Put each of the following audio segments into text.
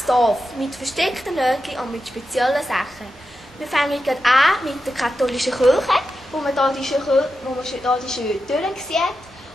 das ganze Dorf mit versteckten Nötchen und mit speziellen Sachen. Wir fangen gerade an mit der katholischen Kirche, die wo man hier die schönen Türen sieht.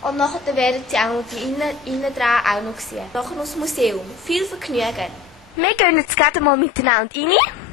Und nachher werden Sie auch noch die innen, innen dran auch noch sehen. Nachher noch das Museum. Viel Vergnügen. Wir gehen jetzt gerade mal miteinander rein.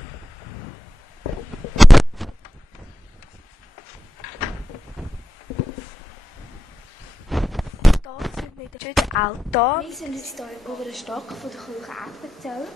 Sind Altar. Wir sind jetzt hier im oberen Stock von der Kirche Appenzell.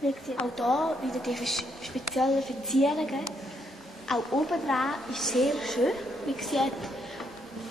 Wir sehen auch hier wieder die vers- speziellen Verzierungen. Auch oben dran ist sehr schön. Man sieht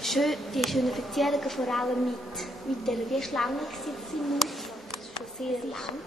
schön, die schönen Verzierungen vor allem mit, mit der wie Schlange sieht sie aus. Das ist schon sehr lang.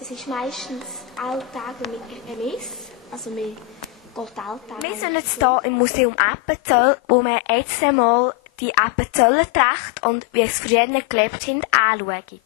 Es ist meistens alle Tage mit MS, also man geht alle Wir sind jetzt hier im Museum Appenzell, wo wir jetzt einmal die Appenzeller Tracht und wie es früher gelebt haben, anschauen.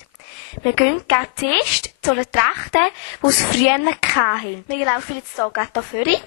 Wir gehen zuerst zu den Trachten, die es früher hatten. Wir laufen jetzt hier gerade hier vorne.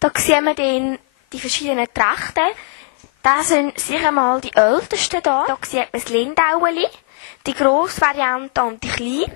Da sehen wir dann die verschiedenen Trachten. Das sind sicher mal die ältesten hier. Da sieht man das Lindaueli, die grosse Variante und die kleine.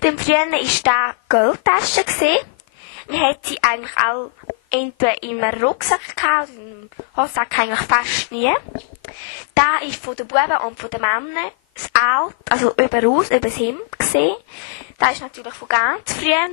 Dann früher war da Geldtasche. Man hat sie eigentlich auch entweder im Rucksack gehabt, im Hosensack eigentlich fast nie. Da ist von den Buben und von den Männern das Alt, also überaus, über das Hemd gesehen. Da ist natürlich von ganz früher.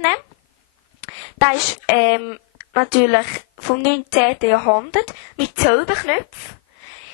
Da ist ähm, natürlich vom 19. Jahrhundert mit Silberknöpfen.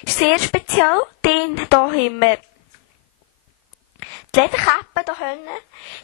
Ist sehr speziell. Den hier haben wir die Lederkappe hinten.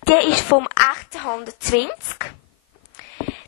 Die ist vom 1820.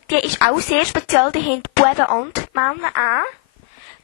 Die ist auch sehr speziell. Die haben die Buben und die Männer an.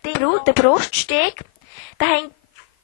Die Bru der Bruststeg. Da haben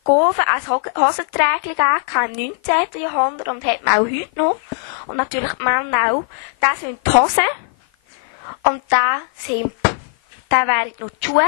Goven als Ho- Hosenträgling an, im 19. Jahrhundert und hat man auch heute noch. Und natürlich die Männer auch. Das sind die Hosen. Und da sind, da wären noch die Schuhe,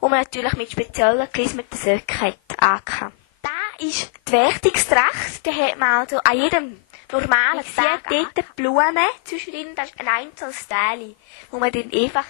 die man natürlich mit speziellen gelismeten Söcken hat angehabt. Da ist die Wertungstracht, die hat man also an jedem normalen Tag dort die Blumen zwischendrin, das ist ein einzelnes Teil, wo man dann einfach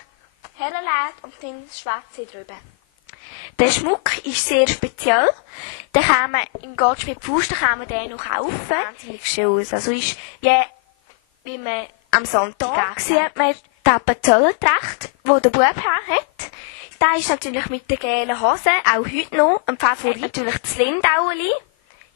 herlädt und dann das Schwarze drüber. Der Schmuck ist sehr speziell. Den kann man im Goldschmied Pfust, den kann man den noch kaufen. Wahnsinnig schön aus. Also ist wie, wie man am Sonntag sieht man die Appenzellentracht, die der Bub hat. Da ist natürlich mit den gelben Hosen, auch heute noch, ein Favorit. Natürlich das Lindaueli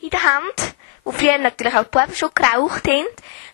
in der Hand, wo früher natürlich auch die Buben schon geraucht haben.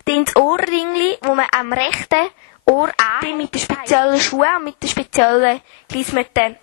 Dann das Ohrringli, wo man am rechten Ohr an mit den speziellen Schuhen und mit den speziellen gelismeten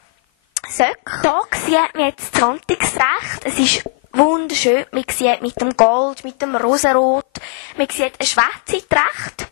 Söcken. Hier sieht man jetzt das Sonntagsrecht. Es ist wunderschön. Man sieht mit dem Gold, mit dem Rosenrot. Man sieht eine schwarze Tracht,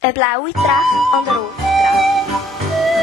eine blaue Tracht und eine rote Tracht.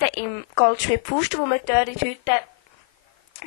Jetzt im Goldschmied Pfuster, wo wir dort heute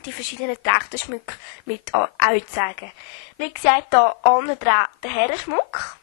die verschiedenen Trachtenschmücke mit euch zeigen. Wir sehen hier unten dran den Herrenschmuck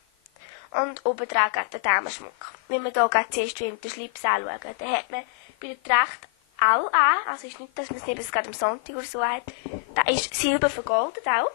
und oben dran der Damenschmuck. Wenn wir hier zuerst den Schlips anschauen, dann hat man bei der Tracht all an, also ist nicht, dass man es nicht gerade am Sonntag oder so hat, da ist Silber vergoldet auch,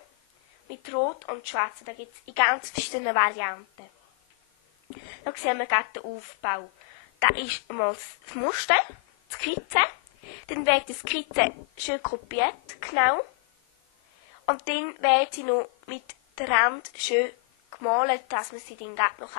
mit Rot und Schwarz, da gibt es in ganz verschiedenen Varianten. Da sehen wir gerade den Aufbau. Da ist einmal das Muster, die Skizze, dann wird die Skizze schön kopiert, genau, und dann wird sie noch mit der Hand schön gemalt, dass man sie dann gerade noch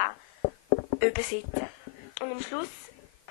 übersetzen kann. Und am Schluss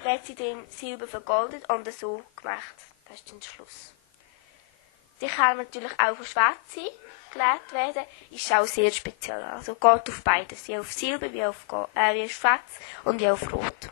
wird sie dann silber vergoldet und so gemacht. Das ist dann der Schluss. Sie kann natürlich auch von Schwarze gelegt werden, ist auch sehr speziell. Also geht auf beides, wie auf Silber, wie auf, äh, wie auf Schwarz und wie auf Rot.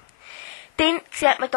Dann sieht man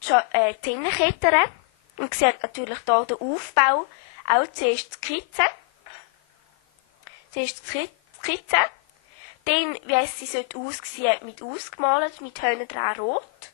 hier äh, die Zinnenketten und sieht natürlich hier den Aufbau, auch zuerst die Skizze. Zuerst die Skizze, dann wie es sie aussehen mit ausgemalt, mit Höhen dran rot.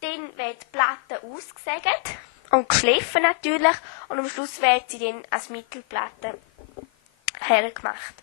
Dann wird die Platte ausgesägt und geschliffen natürlich und am Schluss wird sie dann als Mittelplatte hergemacht.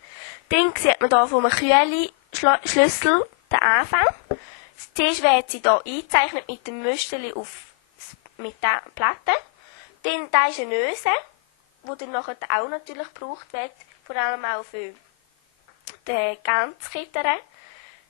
Dann sieht man hier vom Kühle-Schlüssel den Anfang. Zuerst wird sie hier eingezeichnet mit dem Müsterli auf mit der Platte. Dann da ist eine Nöse, die dann auch natürlich gebraucht wird, vor allem auch für die Ganzkittere.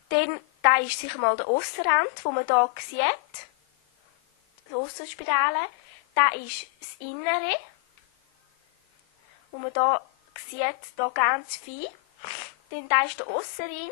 Dann da ist sicher mal der Aussenrand, wo man hier sieht. Die Aussenspirale. Da ist das Innere, wo man hier sieht, hier ganz fein. Dann da ist der Aussenring,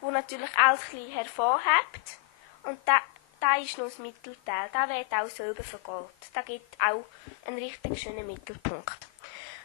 wo natürlich alles ein hervorhebt. Und da, da ist noch das Mittelteil. Da wird auch selber vergoldet. Da gibt auch einen richtig schönen Mittelpunkt.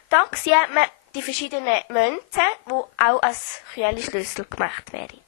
Da sieht man die verschiedenen Münzen, die auch als Kühlschlüssel gemacht werden.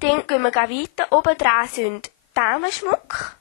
Dann gehen wir weiter. Oben dran sind Damenschmuck.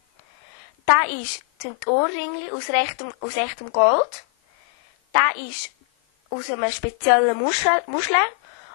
Da sind Ohrringe aus echtem, aus echtem Gold. Da ist aus einem speziellen Muschel, Muschel.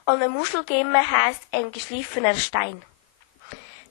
Und ein Muschelgimmer heisst ein geschliffener Stein.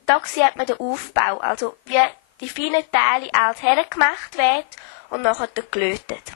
Da sieht man den Aufbau, also wie die feinen Teile alt hergemacht werden und nachher gelötet.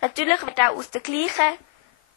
Natürlich wird auch aus, der gleichen,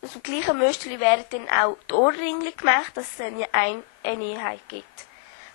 aus dem gleichen Müsterli werden dann auch die Ohrringe gemacht, dass es eine, eine Einheit gibt.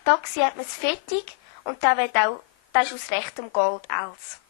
Da sieht man es fettig und da wird auch, das ist aus rechtem Gold alles.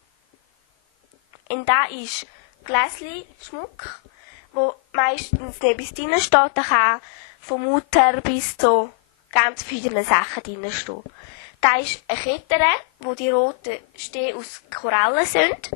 Und da ist Gläsli-Schmuck, wo meistens nebens drin steht, da kann von Mutter bis zu ganz verschiedenen Sachen drin stehen. Da ist eine Kette, wo die roten Stehen aus Korallen sind.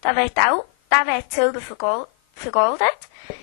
Da wird auch da wird Silber vergoldet.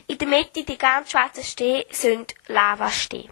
In der Mitte die ganz schwarzen Stehen sind Lavastehen.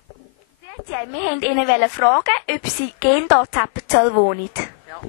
Ja, wir wollten Ihnen fragen, ob Sie gehen dort in Appenzell wohnen. Ja,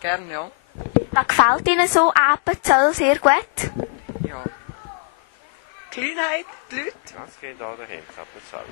gerne, ja. Was gefällt Ihnen so Appenzell sehr gut? Kleinheit, die Leute. Das geht hier dahin, Appenzell.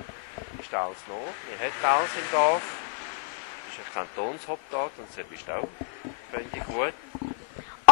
Ist alles noch. Wir haben alles im Dorf. Es ist ein Kantonshauptort und das ist auch, finde ich, gut.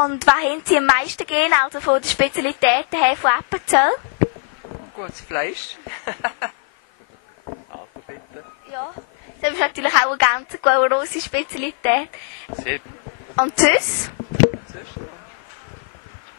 Und was haben Sie am meisten gehen, also von den Spezialitäten her von Appenzell? Gutes Fleisch. Also bitte. Ja, das ist natürlich auch eine ganz grosse Spezialität. Sehr. Und noch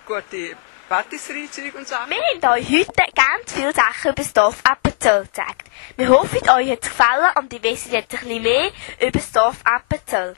Gute Patisserie-Zeug und Sachen. Wir haben euch heute ganz viele Sachen über das Dorf Appenzell gezeigt. Wir hoffen, euch hat es gefallen und ihr wisst jetzt ein bisschen mehr über das Dorf Appenzell.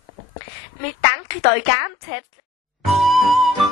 Wir danken euch ganz herzlich.